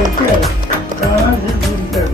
होते कामाची चिंता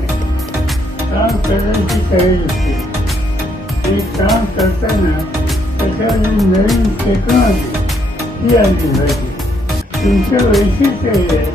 काम करण्याची तयारी असते हे काम करताना त्याच्यामध्ये नवीन टेक्नॉलॉजी ही आली पाहिजे तुमचं वैशिष्ट्य हे आहे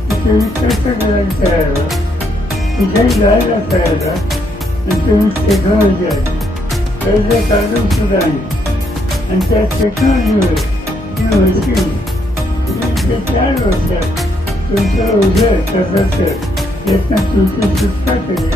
की तुम्ही कष्ट करायला तयार व्हा कुठेही जायला तयार व्हा आणि तुम्ही टेक्नॉलॉजी आहे कर्ज काढून सुद्धा आहे आणि त्या टेक्नॉलॉजीमुळे तुम्ही वैशिष्ट्य ते चार वर्षात तुमचं उभे कसं यातनं तुमची सुटका केली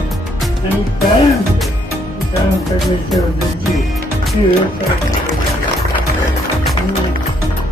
आणि कायम काम करण्याच्या उद्देशी ती व्यवस्था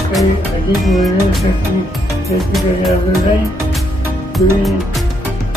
काही अधिक बोलण्यासाठी त्याची काही आवड नाही तुम्ही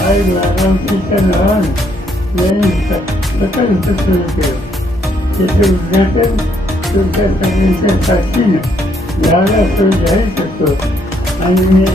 आई बाबांच्या नावाने यांनी स्वतः सुरू केलं त्याचे उद्घाटन तुमच्या सगळ्यांच्या साक्षीनं झाला तो जाहीर करतो आणि मी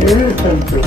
एवढं सांगतो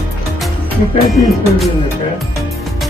शिकायची सोडू नका.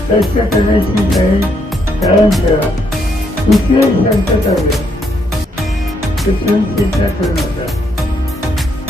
कष्ट करण्याची काही कायम ठेवा कुठल्याही संकट आले तर तुम्ही चिंता करू नका.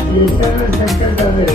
देशाला संकट आले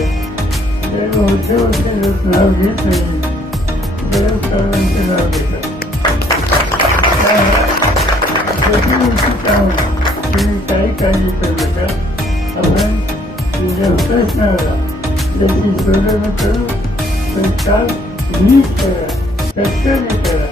तर मोठे मोठे लोक नाव घेत नाही. सर्व सर्वांचे नाव घेतात. छोटी काम. तुम्ही काही काळजी करू नका. आपण तुझ्या प्रश्नाला त्याची सोडवणूक करू पण काल नीट करा कष्टाने करा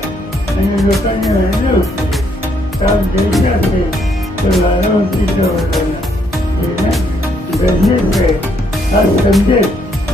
आणि लोकांनी राहिले होते काम द्यायचे असेल तर वारंवारतीचं वर्गाला देणं गरजेचं आहे. हा संदेश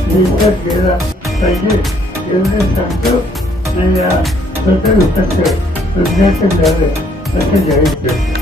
देशात गेला पाहिजे एवढं सांगतो आणि या स्वतः कसं उद्घाटन झालं असं जाहीर करतो